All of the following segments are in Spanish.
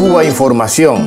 Cuba Información.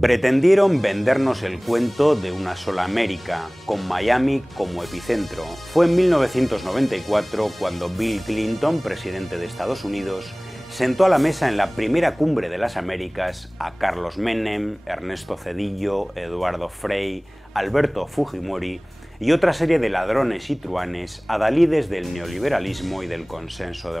Pretendieron vendernos el cuento de una sola América, con Miami como epicentro. Fue en 1994 cuando Bill Clinton, presidente de Estados Unidos, sentó a la mesa en la primera cumbre de las Américas a Carlos Menem, Ernesto Cedillo, Eduardo Frei, Alberto Fujimori y otra serie de ladrones y truanes adalides del neoliberalismo y del consenso de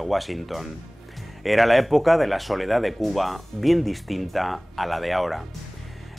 Washington. Era la época de la soledad de Cuba, bien distinta a la de ahora.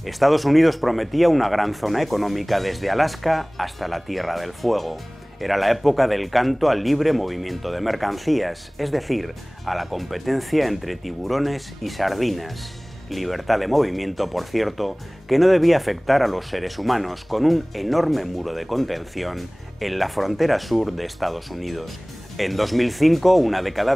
Estados Unidos prometía una gran zona económica desde Alaska hasta la Tierra del Fuego. Era la época del canto al libre movimiento de mercancías, es decir, a la competencia entre tiburones y sardinas. Libertad de movimiento, por cierto, que no debía afectar a los seres humanos con un enorme muro de contención en la frontera sur de Estados Unidos. En 2005, una década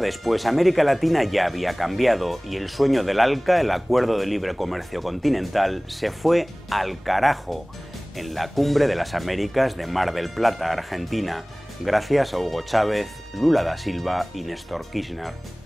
después, América Latina ya había cambiado y el sueño del ALCA, el Acuerdo de Libre Comercio Continental, se fue al carajo en la Cumbre de las Américas de Mar del Plata, Argentina, gracias a Hugo Chávez, Lula da Silva y Néstor Kirchner.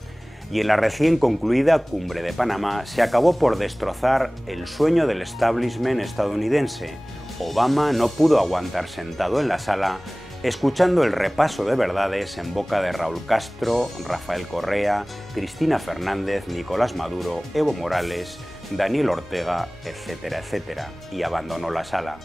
Y en la recién concluida Cumbre de Panamá se acabó por destrozar el sueño del establishment estadounidense. Obama no pudo aguantar sentado en la sala escuchando el repaso de verdades en boca de Raúl Castro, Rafael Correa, Cristina Fernández, Nicolás Maduro, Evo Morales, Daniel Ortega, etcétera, etcétera, y abandonó la sala.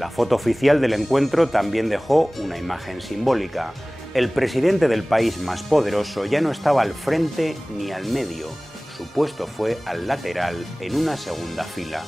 La foto oficial del encuentro también dejó una imagen simbólica. El presidente del país más poderoso ya no estaba al frente ni al medio, su puesto fue al lateral en una segunda fila.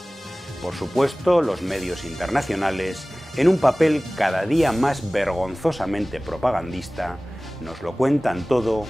Por supuesto, los medios internacionales en un papel cada día más vergonzosamente propagandista, nos lo cuentan todo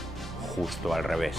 justo al revés.